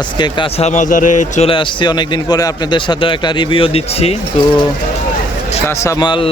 আজকে কাঁচা বাজারে চলে আসছি। অনেকদিন পরে আপনাদের সাথে একটা রিভিউ দিচ্ছি। তো কাঁচামাল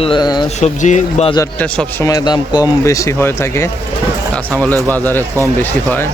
সবজি বাজারটা সবসময় দাম কম বেশি হয়ে থাকে। কাঁচামালের বাজারে কম বেশি হয়।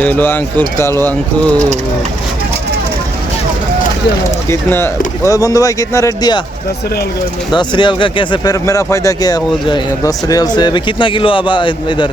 এগুলো আঙ্কুর, কালো আঙ্কুর। रहा है साथ रहे ये लो अंकुर कालो अंकुर कितना ओ बंधु भाई कितना रेट दिया दस रियाल का दस रियल का कैसे फिर मेरा फायदा क्या हो जाएगा दस रियल से अभी कितना किलो अब आ- इधर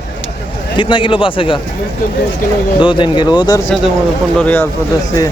कितना किलो पासेगा मुश्किल दो किलो का दो तीन किलो उधर से तो পনেরো রিয়াল পড়তেছে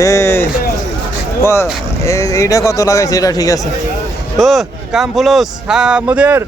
এ ক- এ- এইটা কত লাগাইছে এটা ঠিক আছে ও কাম ফুলস হ্যাঁ মুদের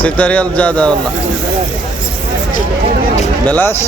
সিত্তর রিয়াল জাদা ওলা বেলাস?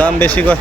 দাম বেশি কয়?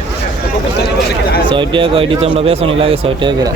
ছয় টাকা কয়টি তোমরা বেসনি লাগে ছয় টাকা করে।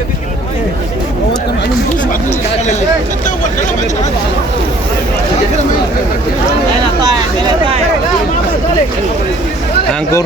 আঙ্কুর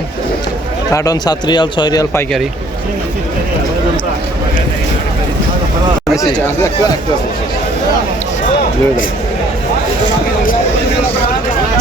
কার্টন সাত রিয়াল ছয় রিয়াল পাইকারি।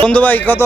বন্ধু ভাই কত?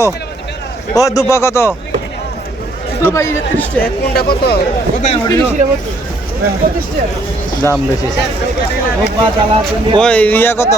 ও দুপা কত? দাম বেশি। ওই ইয়া কত?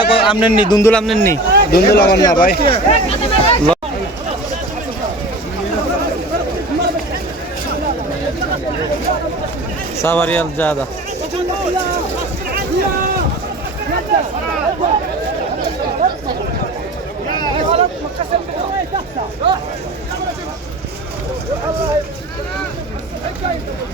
কত? আমনেন নি দুন্দুল আমনেন নি দুন্দুল আমার না ভাই। সাবারিয়াল জাদা।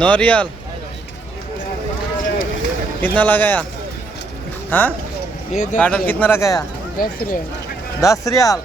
नौ रियल। कितना लगाया? हाँ? ऑर्डर कितना लगाया दस रियल। दस रियल।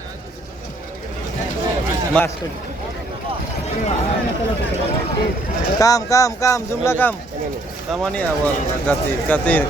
কাম কাম কাম, জুমলা কাম। কামানি আবার কাতির কাতির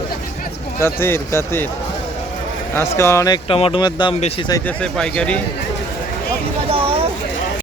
কাতির কাতির। আজকে অনেক টমাটোমের দাম বেশি চাইতেছে পাইকারি।